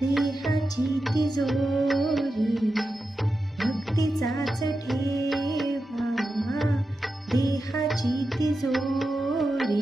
देहाची तिजोरी भक्तीचाच ठेवा देहाची तिजोरी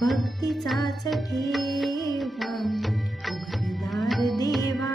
भक्तीचाच ठेवा उघडदार देवा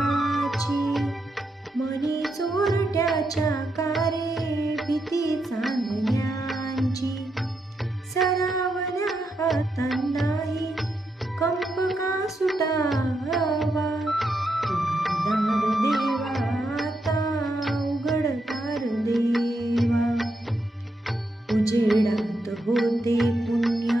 उजेडात होते पुण्य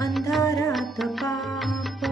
अंधारात पाप.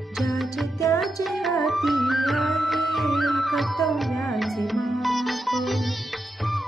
ज्याचे त्याचे हाती आहे कर्तव्याचे माप.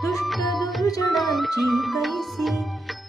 दुष्ट दुर्जनांची कैसी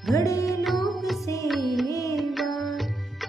घडे लोकसेवा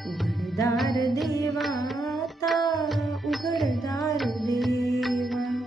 उघडदार देवाता उघडदार देवा.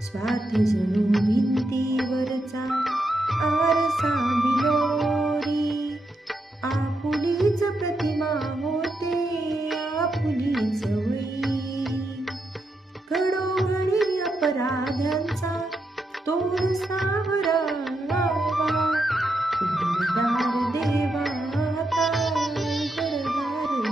स्वार्थी जणू भिंतीवरचा आरसा बिलो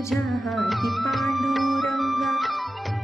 तुझ्या हाती पांडुरंगा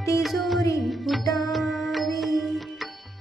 तिजोरी फुटावी.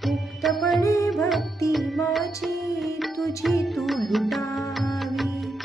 मुक्तपणे भक्ती माझी तुझी तू लुटावी.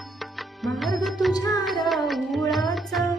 मार्ग तुझ्या राऊळाचा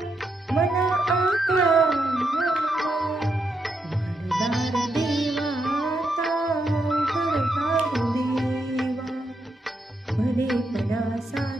मना आकळा उघडदार देवा. आता उघडदार देवा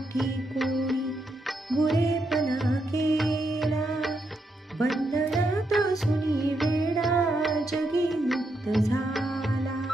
प्राप्त झाला.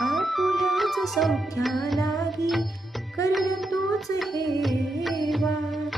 आपुल्याच सौख्या लागी कर्ण तोच हेवा.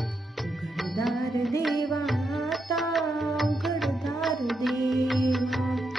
उघडदार देवा आता उघडदार देवा.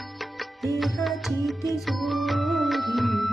देहाची तिजोरी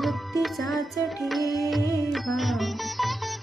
भक्तीचाच ठेवा.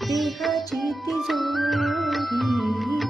देहाची तिजोरी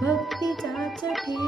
भक्तीचाच ठेवा.